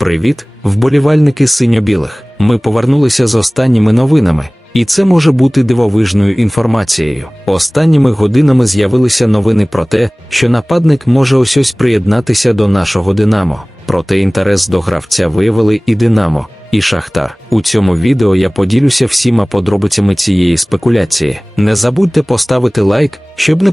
Привіт, вболівальники синьо-білих. Ми повернулися з останніми новинами, і це може бути дивовижною інформацією. Останніми годинами з'явилися новини про те, що нападник може ось ось приєднатися до нашого Динамо. Проте інтерес до гравця виявили і Динамо, і Шахтар. У цьому відео я поділюся всіма подробицями цієї спекуляції. Не забудьте поставити лайк, щоб не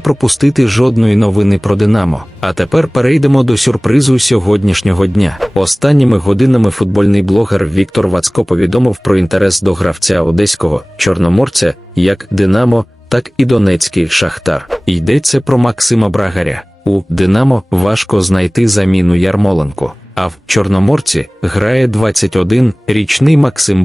пропустити жодної новини про Динамо. А тепер перейдемо до сюрпризу сьогоднішнього дня. Останніми годинами футбольний блогер Віктор Вацко повідомив про інтерес до гравця одеського чорноморця як Динамо, так і Донецький Шахтар. Йдеться про Максима Брагаря. У Динамо важко знайти заміну Ярмоленку. А в Чорноморці грає 21-річний Максим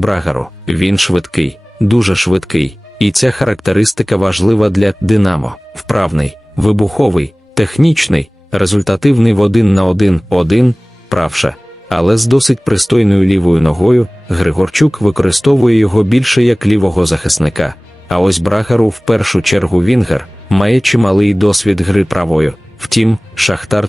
Брагару. Він швидкий, дуже швидкий, і ця характеристика важлива для Динамо. Вправний, вибуховий, технічний, результативний в один на один, один, правша. Але з досить пристойною лівою ногою Григорчук використовує його більше як лівого захисника. А ось Брагару в першу чергу Вінгер має чималий досвід гри правою. Втім, Шахтар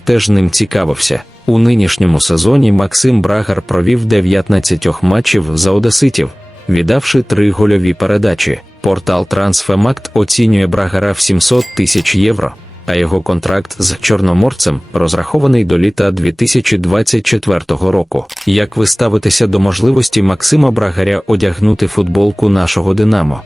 теж ним цікавився. У нинішньому сезоні Максим Брагар провів 19 матчів за одеситів, віддавши три гольові передачі. Портал Трансфемакт оцінює Брагара в 700 тисяч євро, а його контракт з Чорноморцем розрахований до літа 2024 року. Як ви ставитеся до можливості Максима Брагаря одягнути футболку нашого Динамо?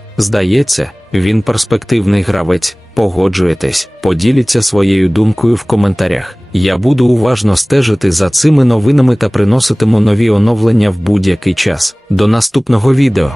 Здається, він перспективний гравець. Погоджуєтесь, поділіться своєю думкою в коментарях. Я буду уважно стежити за цими новинами та приноситиму нові оновлення в будь-який час. До наступного відео.